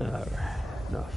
Alright, enough.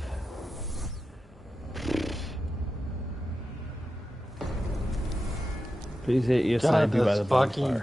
Please hit your God, side by that's the fucking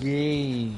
gay.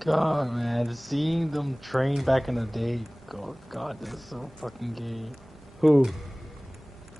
God, man, seeing them train back in the day. God, God, that's so fucking gay. Who?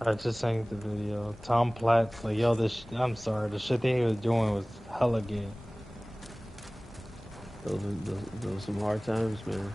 I just saying the video. Tom Platz like, yo, this. Sh- I'm sorry, the shit that he was doing was hella gay. Those those, those are some hard times, man.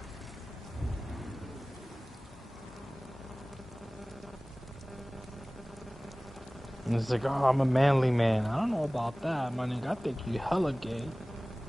And it's like, oh, I'm a manly man. I don't know about that, my nigga. I think you hella gay.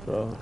Bro.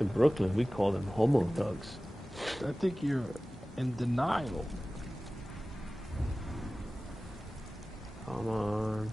In Brooklyn, we call them homo thugs. I think you're in denial. Come on.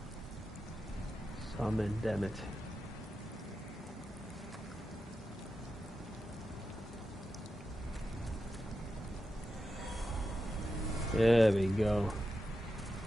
Summon, damn it. There we go.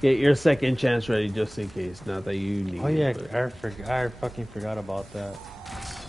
Get your second chance ready just in case. Not that you need Oh yeah, it. but- I forg- I fucking forgot about that.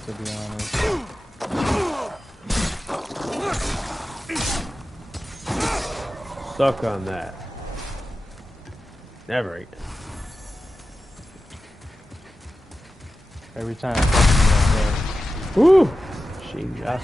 To be honest. Suck on that. Never eat. Every time. Woo! Shingasso.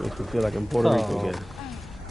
Makes me feel like I'm Puerto Rico Oh. again.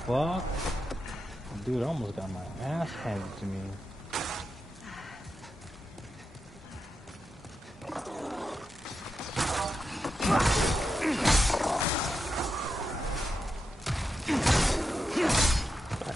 Fuck. Dude, almost got my ass handed to me.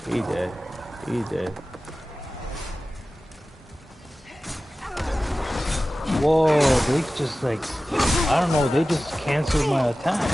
He dead. He dead. Whoa, they just like, I don't know, they just canceled my attack.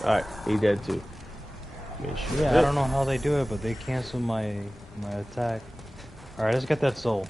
Alright, he dead too. Yeah, I don't know how they do it, but they cancel my my attack. Alright, let's get that soul.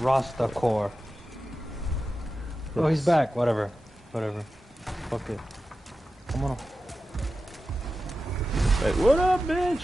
Rasta core. Oh, he's back. Whatever. Whatever. Fuck it. Come on. Like, what up, bitch?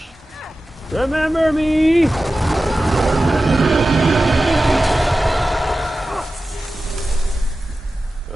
Remember me?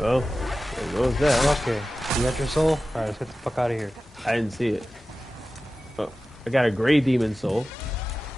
Oh, there goes that. Okay. You got your soul? Alright, let's get the fuck out of here. I didn't see it. Oh, I got a gray demon soul.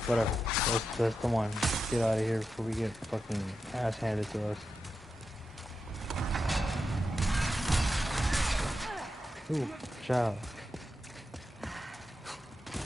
Whatever. That's, that's the one. Get out of here before we get fucking ass handed to us. Ooh, child.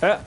Ah,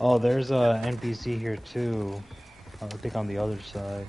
Oh, there's a NPC here too. I think on the other side.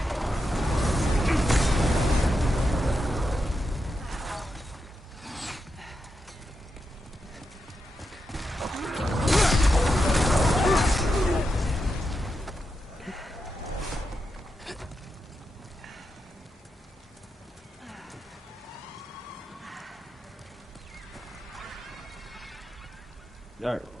Alright.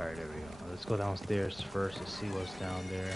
Alright, there we go. Let's go downstairs first to see what's down there.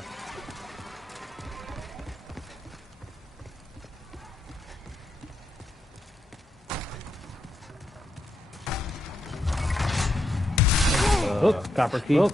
Oh, copper key. oh.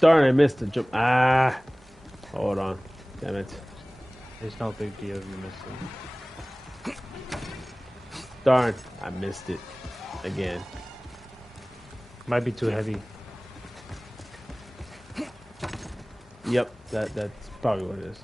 Darn, I missed the jump. Ah. Hold on. Damn it. It's no big deal if you miss it. Darn, I missed it. Again. Might be too heavy. Yep, that that's probably what it is.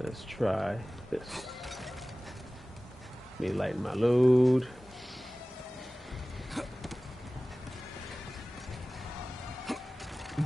Let's try this. Let me lighten my load.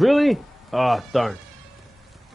Really? Ah, darn.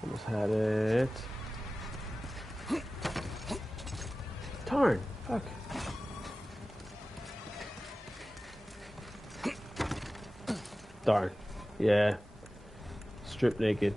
Almost had it. Darn. Fuck. Darn. Yeah. Strip naked.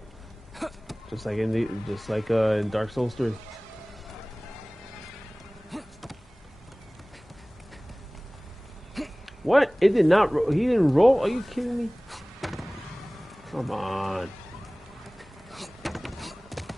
just like in the, just like uh, in Dark Souls 3. What? It did not. He didn't roll. Are you kidding me? Come on.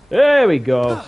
There we go.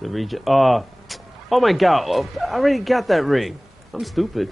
The region. Uh, oh my god! I already got that ring. I'm stupid.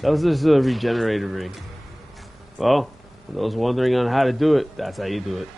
That was just a regenerated ring. Well, for those wondering on how to do it, that's how you do it.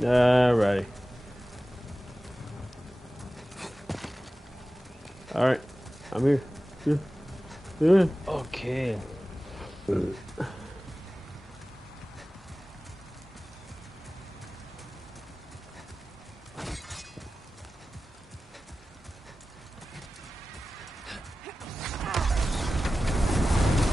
Alrighty. Alright. I'm here. Yeah. Yeah. Okay.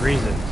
Reasons.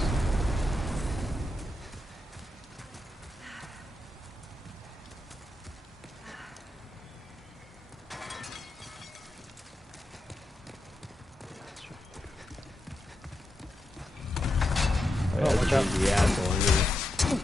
Oh, watch out. the asshole under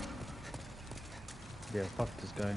Yeah, fuck this guy.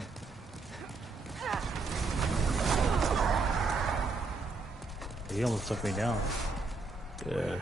He almost took me down. Yeah.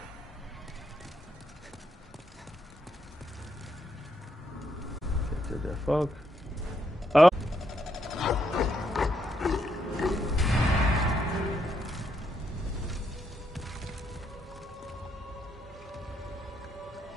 Get the fuck. Oh.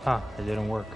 Huh, it didn't work.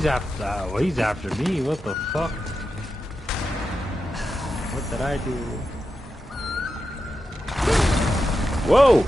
He's after. Uh, he's after me. What the fuck? What did I do? Whoa!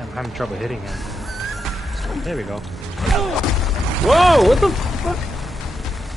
I'm having trouble hitting him. There we go. Whoa! What the fuck?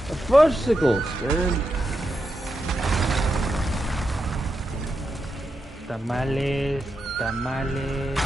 The fudgesicles, man. Tamales, tamales.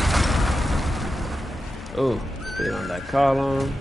Oh, stay on that column.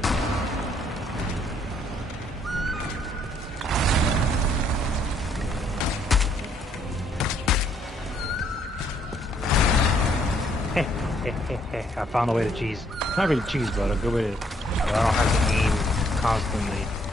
I found a way to cheese. Not really cheese, but a good way to. I don't have to aim constantly.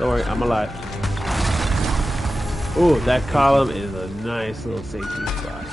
Don't worry, I'm alive. Ooh, that column is a nice little safety spot.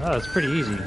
Oh, that's pretty easy.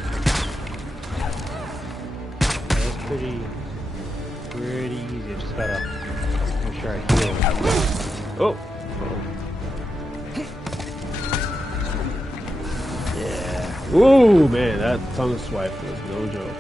That's pretty, pretty easy. I just gotta make sure I heal. Oh! Yeah. Ooh, man, that tongue swipe was no joke.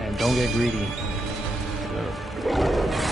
And don't get greedy. No.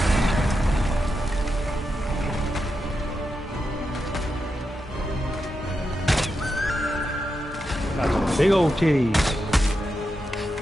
Got some big old titties.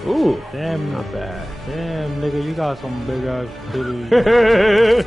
Ooh, Damn, not bad. damn, nigga, you got some big ass titties.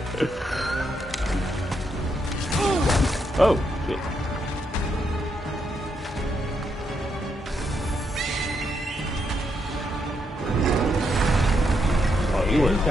oh,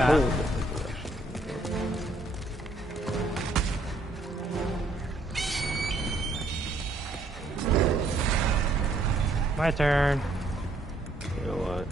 direction. My turn. You know what?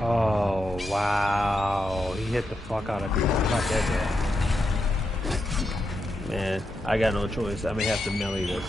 Oh, wow. He hit the fuck out of me. I'm not dead yet. Man, I got no choice. I may have to melee this.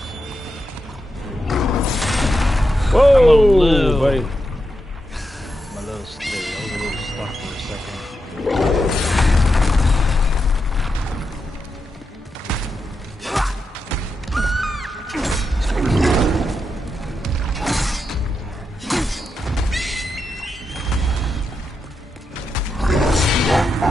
Whoa, little- buddy. A little straight. I was a little stuck for a second.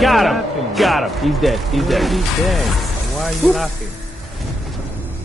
Got him. Got him. He's dead. He's dead. He's dead. Why are you laughing?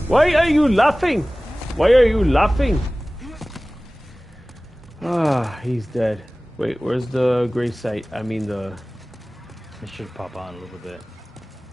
Why are you laughing? Why are you laughing? Ah, he's dead. Wait, where's the gray site? I mean the... It should pop on a little bit.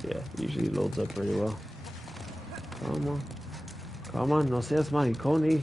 Yeah, usually loads up pretty well. Come on. Come on, no seas mariconi.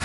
I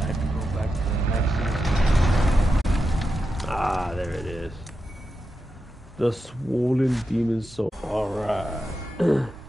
have to go back to the next one. Ah, there it is. The swollen demon soul. Alright.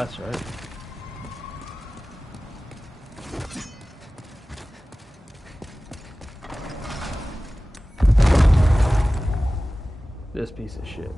that's right. This piece of shit.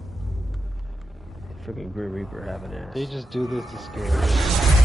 Freaking Grim Reaper having ass. They just do this to scare you.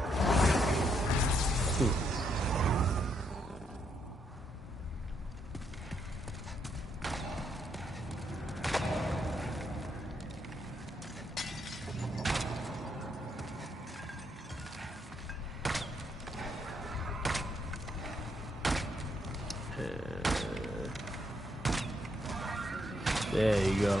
There you go.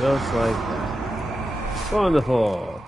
Just like that. Wonderful.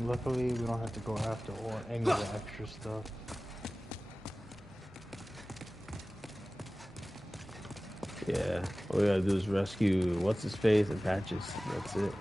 Luckily, we don't have to go after all any of the extra stuff. Yeah. All we gotta do is rescue what's his face and patches. That's it.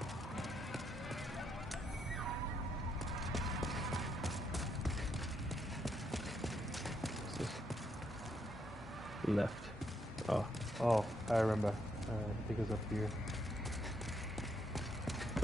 Up here.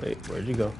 wait, where'd you go?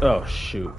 Oh shoot.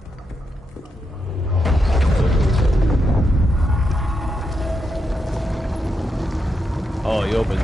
Oh, he opened.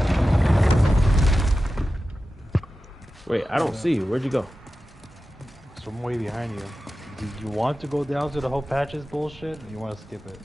Wait, I don't see you. Where'd you go? So I'm way behind you. Did you want to go down to the whole patches bullshit? Or you want to skip it?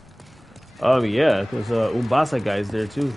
Um, yeah, because uh, Umbasa guy's there too.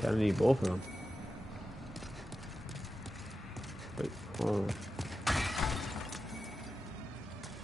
Kinda need both of them. Wait, hold on.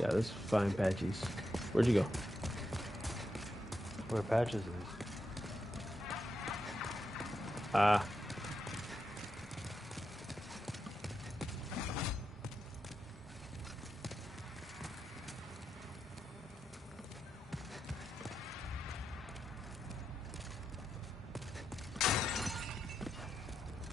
Yeah, this is fine patches. Where'd you go? Where patches is? Ah.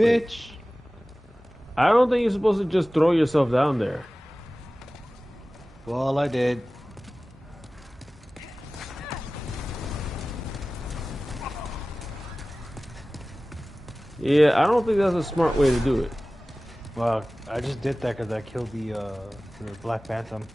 Bitch! I don't think you're supposed to just throw yourself down there. Well, I did. Yeah, I don't think that's a smart way to do it. Well, I just did that because I killed the uh the Black Phantom.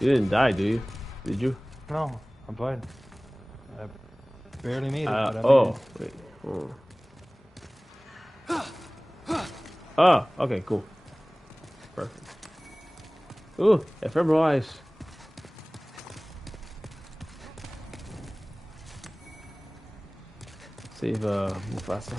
You didn't die, do you? Did you? No, I'm fine. I barely made it. Uh, but I made oh, it. wait. hold on. Oh, okay, cool. Perfect. Ooh, ephemeral eyes. Save uh, Mufasa.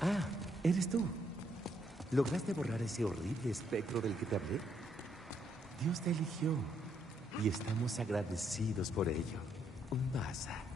Ah, eres tú. ¿Lograste borrar ese horrible espectro del que te hablé? Dios te eligió y estamos agradecidos por ello. Umbasa.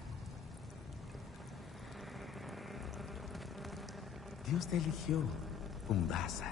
Dios te eligió. Umbasa.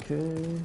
Okay.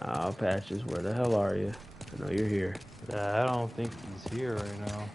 Oh, Patches, where the hell are you? I know you're here. Yeah, I don't think he's here right now.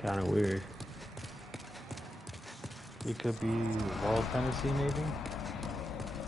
Kind of weird. He could be Wall, Tennessee, maybe.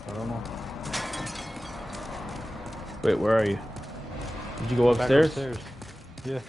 I don't know. Wait, where are you? Did you go Back upstairs? upstairs. Yeah.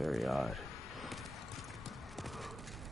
very odd.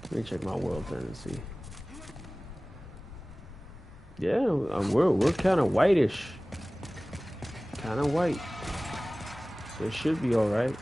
Let me check my world turn. Yeah, um, we're we're kind of whitish, kind of white. So it should be all right.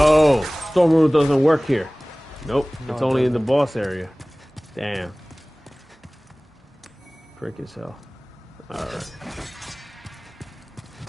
Oh, Stormruler doesn't work here. Nope, No, it's it only in the boss area. Damn. Prick as hell. Alright.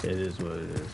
It is what it is.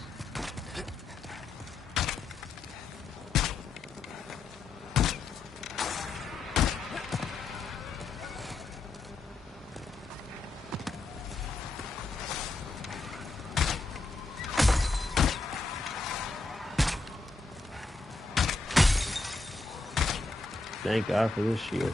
Thank God for this shield.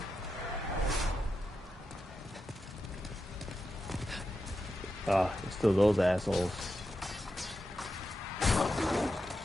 Ah, it's still those assholes.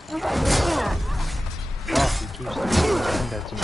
Oh, he keeps doing that me.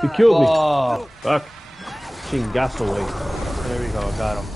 He killed me. Oh, Fuck. Chingazo way. there we go. I got him.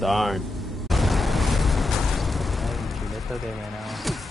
Darn. Ay, chuleta de venado. Whoa,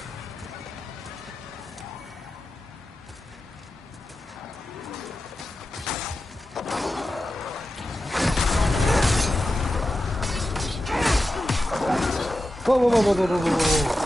whoa, whoa, whoa, whoa, whoa, whoa, whoa.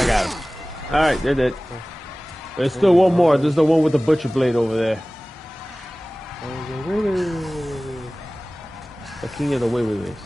I got him. Alright, they're dead. There's still one more. There's the one with the butcher blade over there. The king of the way with this.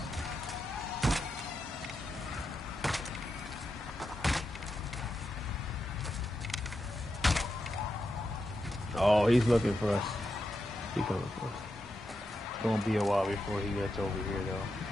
Oh, he's looking for us. He coming for us. Gonna be a while before he gets over here, though.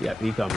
Yep, he coming.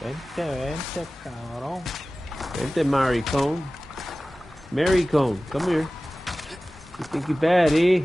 Vente, vente, cabrón. Vente, Mary Cone. Mary Cone, come here. You think you bad, eh?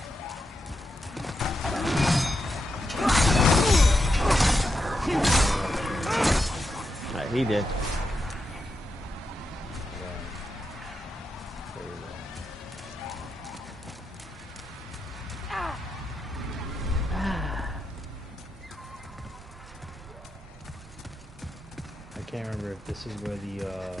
Can't remember if this is where the uh,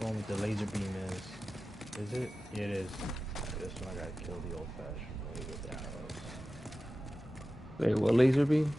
one with the laser beam is. Is it? Yeah, it is. This one I gotta kill the old fashioned way with the arrows. Wait, what laser beam?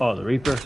Oh, the Reaper.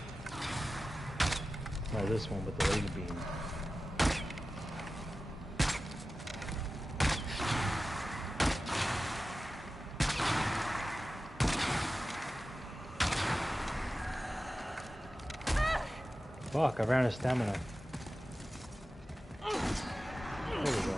No, this one with the laser beam. Fuck, I ran out of stamina. There we go.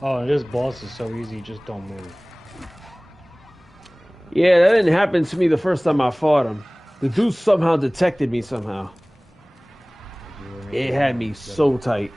Oh, this boss is so easy, just don't move. Yeah, that didn't happen to me the first time I fought him. The dude somehow detected me somehow. It had me so tight.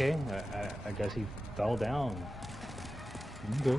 Okay. I, I, I guess he fell down. Okay.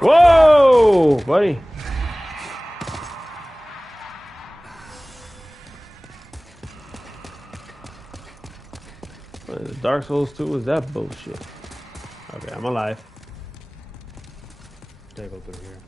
Whoa, buddy. Dark Souls 2 was that bullshit. Okay, I'm alive. Gotta go here.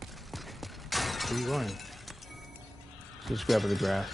Where you going? Just grabbing the grass.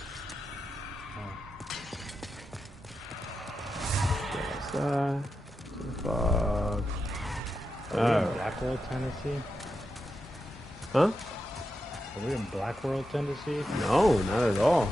Oh. Outside. To the fog. Are we Oh. in Blackwell, Tennessee? Huh? Are we in Blackwell, Tennessee? No, not at all.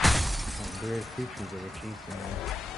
Some weird creatures that were chasing us.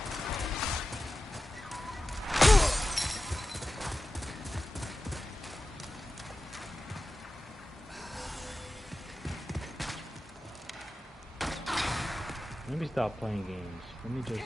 Stop playing games. Let me just.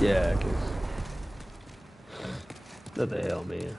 Yeah, cause. What the hell, man?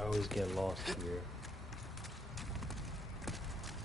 I always get lost here.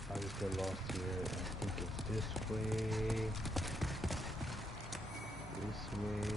I always get lost here. I think it's this way. This way.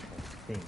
I think.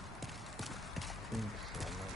I think so. I'm not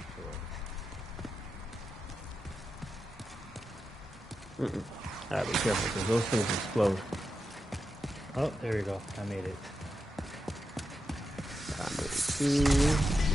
sure. Alright, be careful, because those things explode. Oh, there we go. I made it. I made two.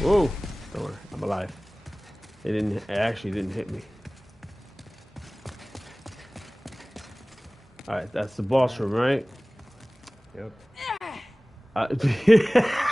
Whoa! Don't worry, I'm alive. It didn't. It actually didn't hit me. All right, that's the boss room, right? Yep. Uh,